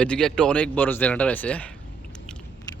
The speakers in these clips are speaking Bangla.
এদিকে একটা অনেক বড় জেনারেটার আছে।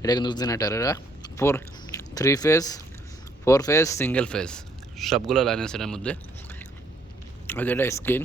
এটা কিন্তু জেনারেটর এরা four three phase four phase single phase সবগুলো লাইন আছে এটার মধ্যে। এটা স্ক্রিন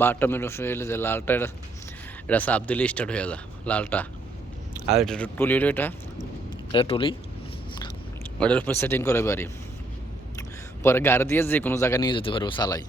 বাটমের ফেলে যে লালটা, এটা এটা চাপ দিলে স্টার্ট হয়ে যায়, লালটা। আর এটা টুলি, এটা এটা টুলি, ওটার উপর সেটিং করে পারি পরে গাড়ি দিয়ে যে কোনো জায়গায় নিয়ে যেতে পারব, চালাই।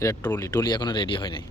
এটা ট্রলি ট্রলি এখনও রেডি হয় নাই।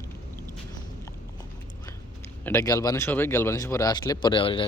এটা গ্যালবানিশ হবে গ্যালবানিশ পরে আসলে পরে আবার এটা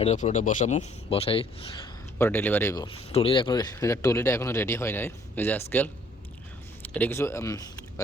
এটার উপর ওটা বসামো, বসাই পরে ডেলিভারি হইব। ট্রলির এখন এটা ট্রলিটা এখনও রেডি হয় নাই। এই যে আজকাল, এটা কিছু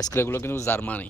আজকাল এগুলো কিন্তু জার্মানি।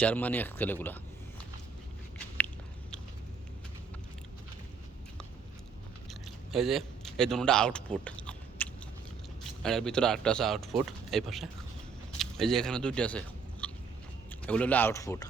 জার্মানি আজকাল এগুলো। এই যে, এই দুটোটা আউটপুট এর ভিতরে আরেকটা আছে আউটপুট এই পাশে। এই যে এখানে দুইটা আছে। এগুলো হলো আউটপুট